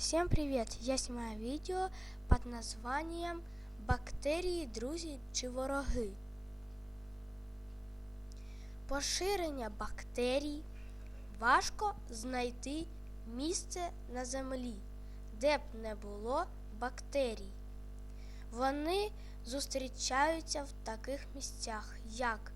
Всем привет! Я снимаю видео под названием Бактерії, друзі чи вороги. Поширення бактерій важко знайти місце на землі, де б не було бактерій. Вони зустрічаються в таких місцях, як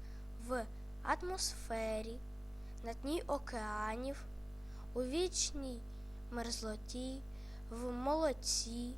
в атмосфері, на дні океанів, у вічній мерзлоті, в молоці,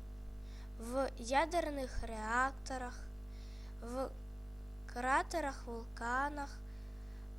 в ядерних реакторах, в кратерах вулканах,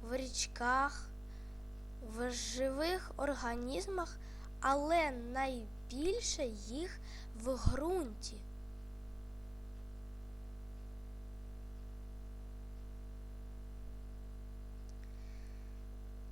в річках, в живих організмах, але найбільше їх в ґрунті.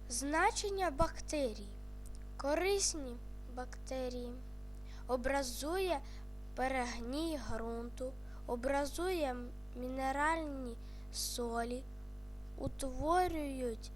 Значення бактерій. Корисні бактерії образує перегній ґрунту, образує мінеральні солі, утворюють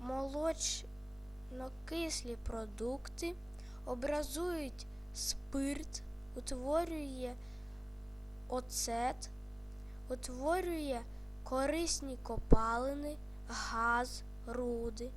молочнокислі продукти, образують спирт, утворює оцет, утворює корисні копалини, газ, руди,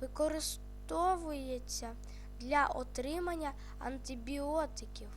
використовується для отримання антибіотиків,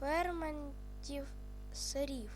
ферментів сирів,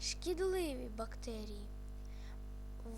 шкідливі бактерії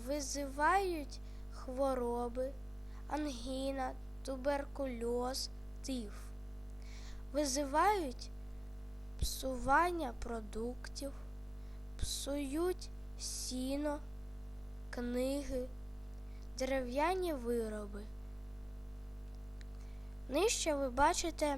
визивають хвороби, ангіна, туберкульоз, тиф, визивають псування продуктів, псують сіно, книги, дерев'яні вироби. Нижче ви бачите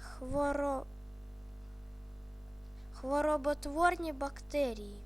хворо... хвороботворні бактерії.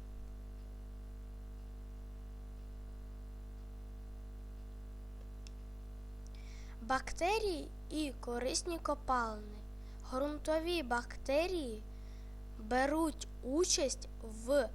Бактерії і корисні копалини. Грунтові бактерії беруть участь в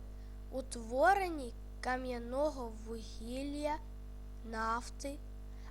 утворенні кам'яного вугілля, нафти,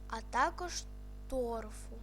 а також торфу.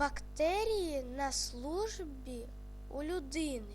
Бактерії на службі у людини.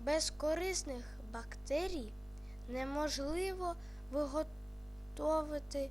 Без корисних бактерій неможливо виготовити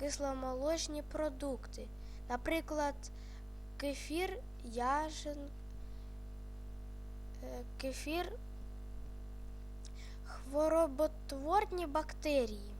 кисломолочні продукти, наприклад, кефір, яжин, кефір, хвороботворні бактерії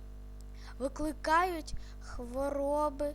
викликають хвороби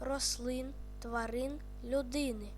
рослин, тварин, людини,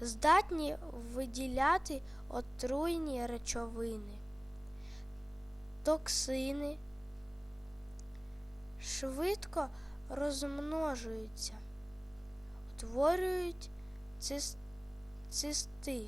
здатні виділяти отруйні речовини, токсини, швидко розмножуються, утворюють цис... цисти.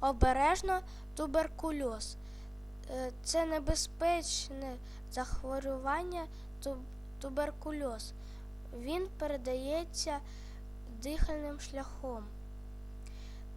Обережно туберкульоз. Це небезпечне захворювання туберкульоз. Він передається дихальним шляхом.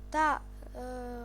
Та е,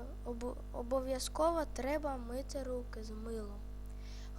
обов'язково треба мити руки з милом.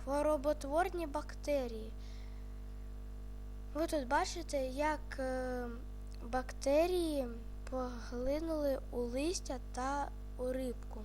Хвороботворні бактерії. Ви тут бачите, як е, бактерії поглинули у листя та у рибку.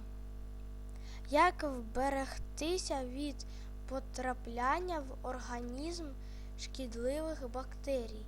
Як вберегтися від потрапляння в організм шкідливих бактерій?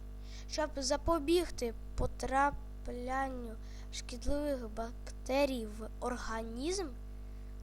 Щоб запобігти потраплянню шкідливих бактерій в організм,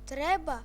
треба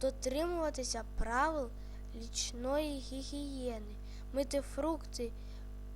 дотримуватися правил лічної гігієни, мити фрукти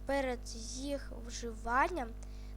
перед їх вживанням,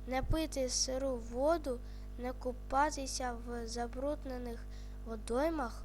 не пити сиру воду, не купатися в забруднених водоймах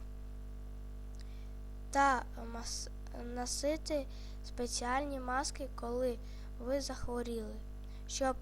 та носити спеціальні маски, коли ви захворіли. Щоб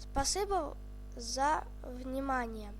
Спасибо за внимание.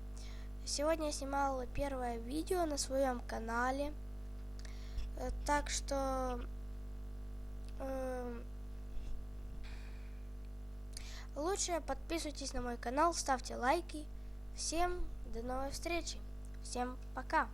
Сегодня я снимал первое видео на своем канале. Так что э, лучше подписывайтесь на мой канал, ставьте лайки. Всем до новой встречи! Всем пока!